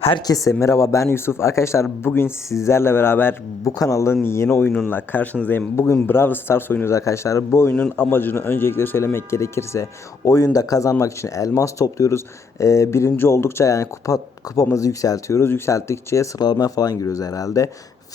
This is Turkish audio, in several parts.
Herkese merhaba ben Yusuf. Arkadaşlar bugün sizlerle beraber bu kanalın yeni oyununla karşınızdayım. Bugün Brawl Stars oynuyoruz arkadaşlar. Bu oyunun amacını öncelikle söylemek gerekirse oyunda kazanmak için elmas topluyoruz. Ee, birinci oldukça yani kupa, kupamızı yükseltiyoruz. Yükselttikçe sıralamaya falan giriyoruz herhalde.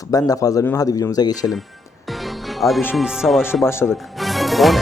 Ben de fazla bilmiyorum. Hadi videomuza geçelim. Abi şimdi savaşı başladık.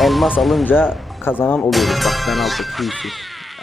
10 elmas alınca kazanan oluyoruz. Bak ben. Yusuf.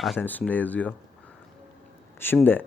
Zaten üstümde yazıyor. Şimdi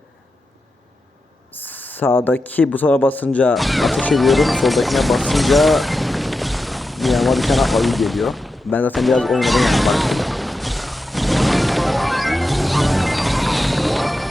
sağdaki butona basınca ateş ediyorum. Soldakine basınca yanıma bir tane ayı geliyor. Ben zaten biraz oynadım yani bak.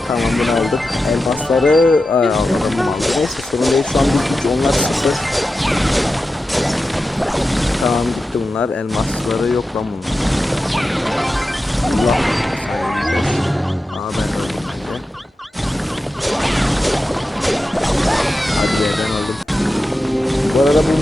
Tamam bunu aldık. Elmasları ay, bunu aldım. Neyse sorun değil şu an bir güç onlar sıfır. Tamam gitti bunlar. Elmasları yok lan bunun. Allah.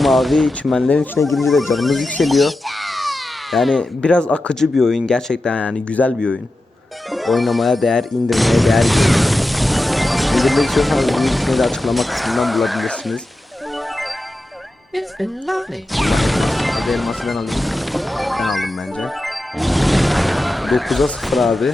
Mavi çimenlerin içine girince de canımız yükseliyor. Yani biraz akıcı bir oyun gerçekten yani güzel bir oyun. Oynamaya değer, indirmeye değer bir oyun. İndirmek istiyorsanız bunun içine de açıklama kısmından bulabilirsiniz. Hadi elması ben alayım. Ben aldım bence. 9'a 0 abi.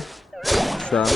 Şu an.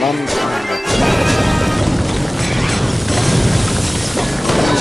Lan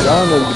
Lan öldüm.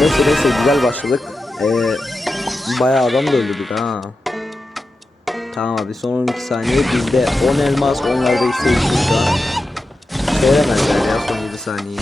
Neyse neyse güzel başladık. Ee, bayağı adam da öldürdük ha. Tamam abi son 12 saniye bizde 10 elmas onlarda ise iki şu an. Veremezler ya son 7 saniye.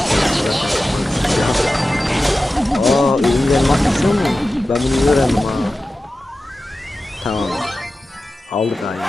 Aa elimde elmas düşüyor mu? Ben bunu öğrendim ha. Tamam. Aldık aynı.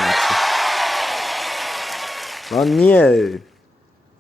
Lan niye?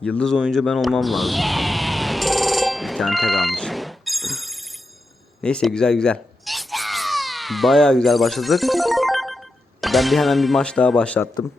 Yıldız oyuncu ben olmam lazım. Bir tane tek almış. Neyse güzel güzel. Baya güzel başladık. Ben bir hemen bir maç daha başlattım.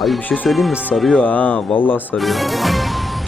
Abi bir şey söyleyeyim mi? Sarıyor ha. Vallahi sarıyor.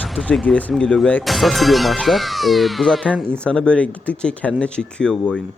Çıktıkça giresim geliyor ve kısa sürüyor maçlar. Ee, bu zaten insanı böyle gittikçe kendine çekiyor bu oyun.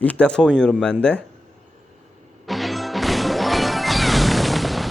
İlk defa oynuyorum ben de.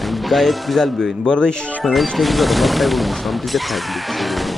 Yani gayet güzel bir oyun. Bu arada şişmeler içine güzel adamlar kaybolmuş. Ama biz de kaybettik.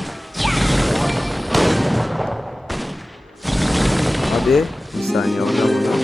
Hadi bir saniye alacağım onu.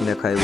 Yine kayboldu.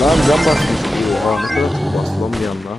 Lan can basmış. Oha ne kadar çok bastı lan bir anda.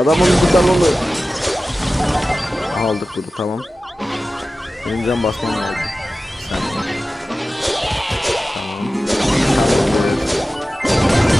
Adam onu onu. Aldık bunu tamam. Benim can basmam lazım. Bir saniye. Tamam.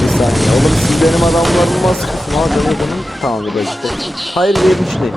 Bir saniye. Oğlum siz benim adamlarımı sıkıntın. Ha canı canım. Tamam bu da. Hayır vermiş ne?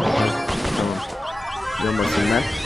Tamam. Can basayım ben.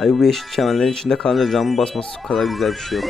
Ay bu yeşil çemenlerin içinde kalınca camı basması kadar güzel bir şey yok.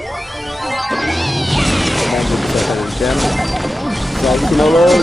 Ben bu sefer öleceğim. Sakin olun.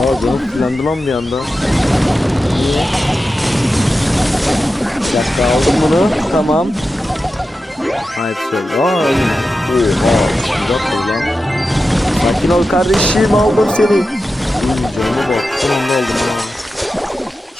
Aa canım fullendi lan bir anda. Bir dakika aldım bunu. Tamam. Hayır söyle. Aa öldüm. Oha. Uzak lan. Sakin ol kardeşim aldım seni. Canıma bak. Son aldım ha.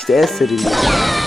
İşte el serildi.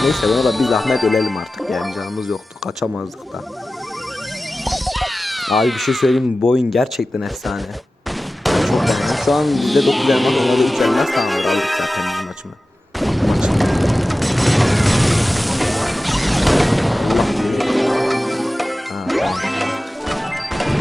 Neyse buna da bir zahmet ölelim artık yani canımız yoktu. Kaçamazdık da. Abi bir şey söyleyeyim mi? Bu gerçekten efsane. Çok. Şu an bizde 9 elmas, onlarda 3 elmas tamamdır. Aldık zaten bizim maçımı.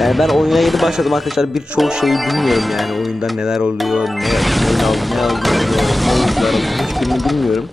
Yani ben oyuna yeni başladım arkadaşlar. Birçok şeyi bilmiyorum yani oyunda neler oluyor, ne oyun al, ne alınıyor, ne oyuncular alınıyor, hiçbirini bilmiyorum.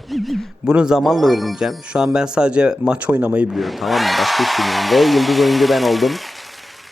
Bunu zamanla öğreneceğim. Şu an ben sadece maç oynamayı biliyorum tamam mı? Başka hiç bilmiyorum. Ve yıldız oyuncu ben oldum.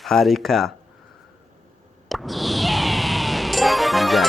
Harika. Güzel.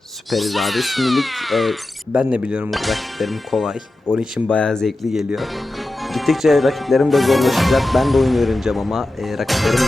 Süperiz abi. Şimdilik e, ben de biliyorum rakiplerim kolay. Onun için bayağı zevkli geliyor. Gittikçe rakiplerim de zorlaşacak. Ben de oyunu öğreneceğim ama e, rakiplerim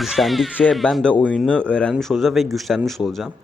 güçlendikçe ben de oyunu öğrenmiş olacağım ve güçlenmiş olacağım.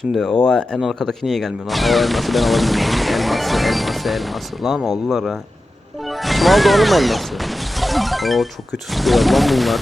Şimdi o en arkadaki niye gelmiyor lan? O elması ben alamıyorum. Elması, elması, elması. Lan aldılar ha. Kim aldı oğlum elması? Oo çok kötü sıkıyorlar lan bunlar.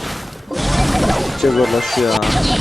Gittikçe zorlaşıyor ha.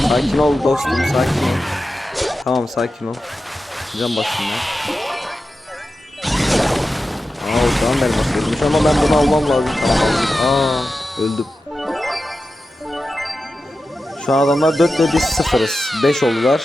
Sakin ol dostum sakin ol. Tamam sakin ol. Can basın lan. Aa o zaman elmas verilmiş ama ben bunu almam lazım. Tamam aldım. Aa öldüm. Şu an adamlar 4 ve biz sıfırız. 5 oldular.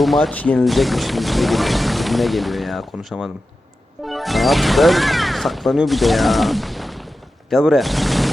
Bu maç yenilecekmiş gibi geliyor. Geliyor ya konuşamadım. Ne yaptılar? Saklanıyor bir de ya. Gel buraya.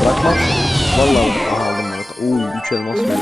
Bırakmam. Vallahi aha aldım bunu. Uy 3 elmas verdi.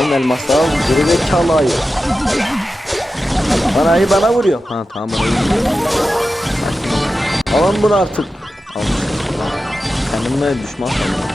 Oğlum elmaslar al. Geri zekalı ayı. Bana ayı bana vuruyor. Ha tamam bana vuruyor. Alın bunu artık. Al. Kendime düşman sandım.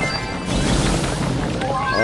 Aa,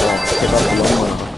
tamam. Tekrar kullanma.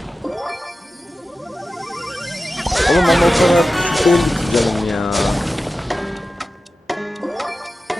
Oğlum ben o kadar değildik canım ya.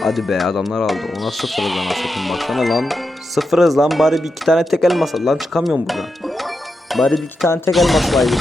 Hadi be adamlar aldı. Ona sıfırız lan satın baksana lan. Sıfırız lan bari bir iki tane tek elmas al. Lan çıkamıyorum buradan. Bari bir iki tane tek elmas alaydık.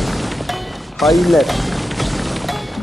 Hainler.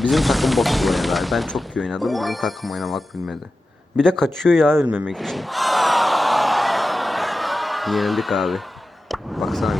Bizim takım bok bu oynadı. Ben çok iyi oynadım. Bizim takım oynamak bilmedi. Bir de kaçıyor ya ölmemek için. Yenildik abi. Baksana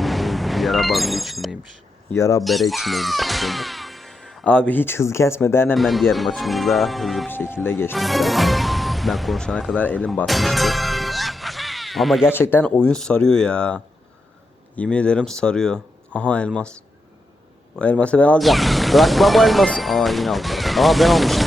bir yara bandı içindeymiş. Yara bere içindeymiş. Abi hiç hız kesmeden hemen diğer maçımıza hızlı bir şekilde geçtik. Ben konuşana kadar elim basmıştı. Ama gerçekten oyun sarıyor ya. Yemin ederim sarıyor. Aha elmas. O elması ben alacağım. Bırakma bu elması. Aa yine aldım. Aa ben almışım.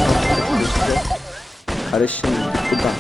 Kardeşim buradan.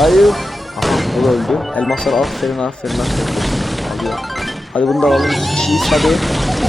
Hayır. Aha o da öldü. Elmaslar aferin aferin aferin. Alıyor. Hadi bunu da alalım. Kişiyiz hadi.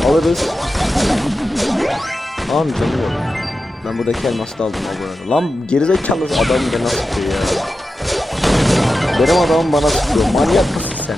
Alırız. Tamam canım yok. Ben buradaki elması da aldım abi. Lan gerizekalı adam bana tutuyor ya. Benim adamım bana tutuyor. Manyak mısın sen?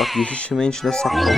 Bak yeşil çimenin içine saklandım.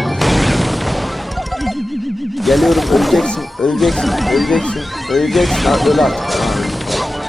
Geliyorum öleceksin, öleceksin, öleceksin, öleceksin. Ha öl artık.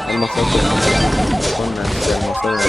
Elmaslar koy. Son nerede? Elmaslar.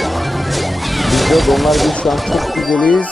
Biz de onlar biz şu an çok güzeliz.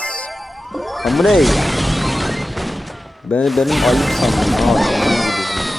Ha bu ne? Beni benim ayıp sandım. Aa,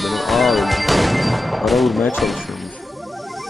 benim aa öldü. Ara vurmaya çalışıyormuş.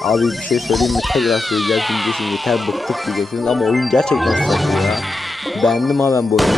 Abi bir şey söyleyeyim mi? Tekrar söyleyeceğim diyeceksin yeter bıktık diyeceksiniz ama oyun gerçekten sarıyor ya. Beğendim ha ben bu oyunu.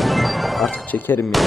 Artık çekerim ya.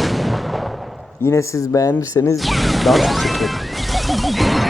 Yine siz beğenirseniz daha çok çekerim.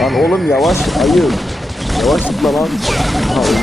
Lan oğlum yavaş ayı. Yavaş zıpla lan. Hadi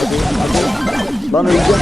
hadi. Lan öleceğim.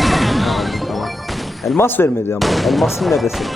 Elmas vermedi ama. Elmasın nerede senin?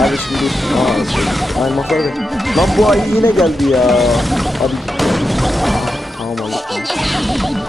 Abi şimdi aa, ay masar be. Lan bu ay yine geldi ya. Abi tamam aldık.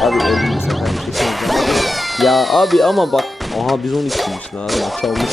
Abi bu sefer. Ya abi ama bak. Aha biz 12'ymiş lan. Maç almış.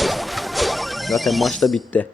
Zaten maç da bitti.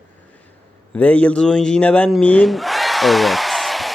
Ve yıldız oyuncu yine ben miyim? Evet.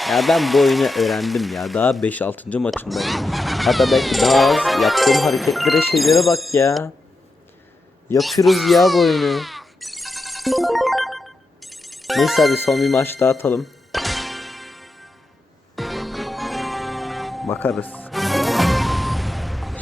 Ya ben bu oyunu öğrendim ya. Daha 5-6. maçımdayım. Hatta belki daha az. Yaptığım hareketlere şeylere bak ya. Yapıyoruz ya bu oyunu. Neyse hadi son bir maç daha atalım. Bakarız.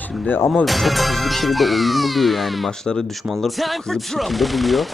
Şimdi ama çok hızlı bir şekilde oyun buluyor yani maçları düşmanları çok hızlı bir şekilde buluyor.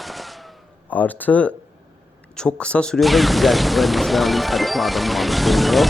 Artı çok kısa sürüyor ve güzel. Ben ben alayım kardeşim adamın almış yok.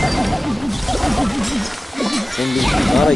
Şimdi ne ara?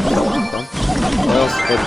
Bayağı sıfır.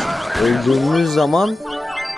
Öldüğümüz zaman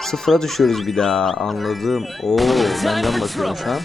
sıfıra düşüyoruz bir daha anladım. Oo benden bakıyorum şu an.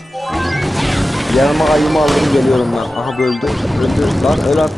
Yanıma ayımı aldım geliyorum lan. Aha böldü. Öldü. Lan öl artık.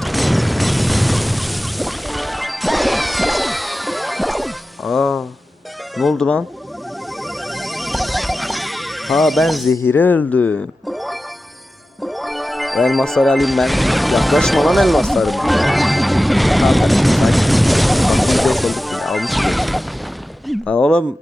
Aa, ne oldu lan? Ha ben zehire öldüm. Elmasları alayım ben. Yaklaşma lan elmaslarım. Almış Lan oğlum.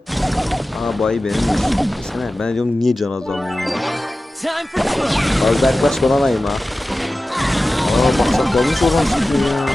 Ha bayi benim. Desene ben diyorum niye can azalmıyor ya. Fazla yaklaşma lan ayıma. Aa baksak dolmuş olan çıkıyor ya.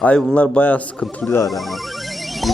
Ay bunlar bayağı sıkıntılı adam.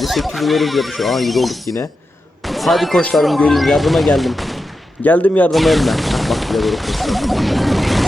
8 oluyoruz ya şu an 7 olduk yine. Hadi koçlarım göreyim yardıma geldim. Geldim yardıma elden. Bak bile böyle koştum.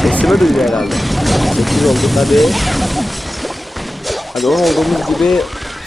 Sesimi duydu herhalde. 8 olduk hadi. Hadi 10 olduğumuz gibi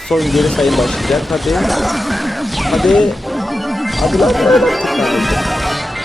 son geri sayım başlayacak hadi. Hadi. Hadi lan.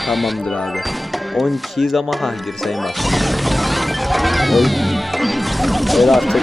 Tamamdır abi. 12'yiz ama ha geri sayım başlayacak. Öyle artık.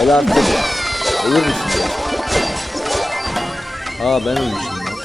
Öyle artık. Olur musun? Aa ben ölmüşüm lan.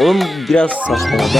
Oğlum biraz saçmaladı.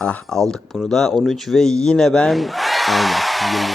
Ah aldık bunu da 13 ve yine ben aynen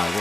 abi.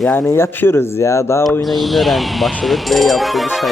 Yani yapıyoruz ya daha oyuna yeni öğren başladık ve yaptığımız şey-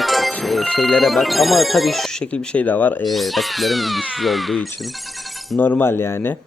şey- şeylere bak ama tabii şu şekil bir şey de var ee, rakiplerim güçsüz olduğu için normal yani.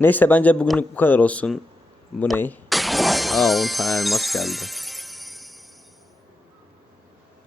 Neyse bence bugünlük bu kadar olsun. Bu ne? Aa 10 tane elmas geldi.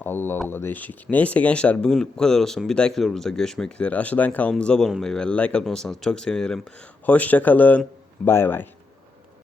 Allah Allah değişik. Neyse gençler bugünlük bu kadar olsun. Bir dahaki videomuzda görüşmek üzere. Aşağıdan kanalımıza abone olmayı ve like atmayı unutmazsanız çok sevinirim. Hoşçakalın. Bay bay.